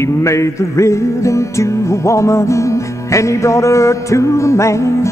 made the rib into a woman, and he brought her to the man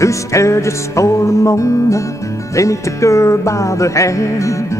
who stared just for a moment. Then he took her by the hand.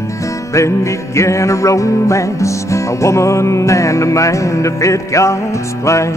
Then began a romance, a woman and a man to fit God's plan.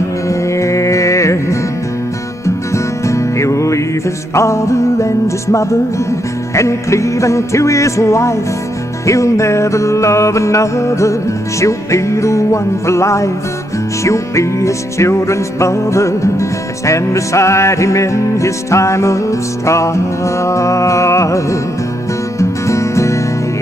He'll leave his father and his mother and cleave unto his wife. He'll never love another. She'll be the one for life. She'll be his children's mother and stand beside him in his time of strife.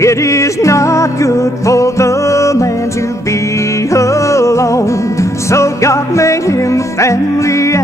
It is not good for the man to be alone. So God made him a family.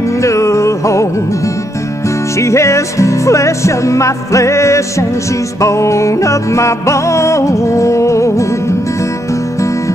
She is flesh of my flesh and she's bone of my bone.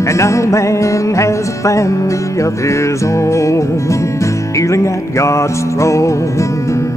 And now man has a family of his own, kneeling at God's throne.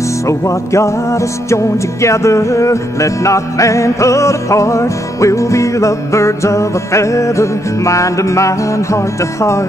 So what God has joined together, let not man put apart. We'll be lovebirds of a feather, mind to mind, heart to heart.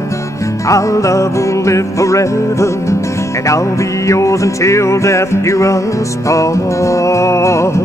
Our love will live forever and I'll be yours until death do us part.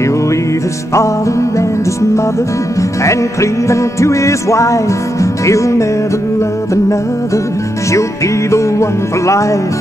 He'll leave his father and his mother and cleave unto his wife. He'll never love another. She'll be the one for life.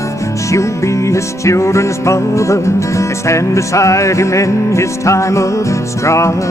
She'll be his children's mother and stand beside him in his time of strife.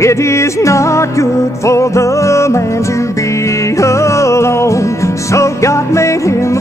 It is not good for the man to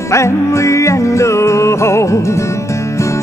family and a home.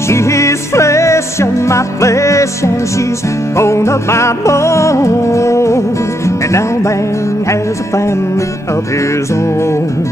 She is flesh of my flesh, and she's bone of my bone. And now man has a family of his own,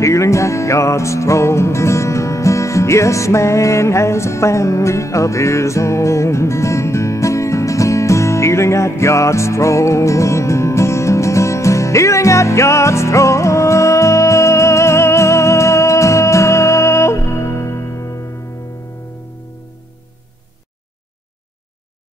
kneeling at God's throne. Yes, man has a family of his own kneeling at God's throne.